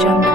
jungle.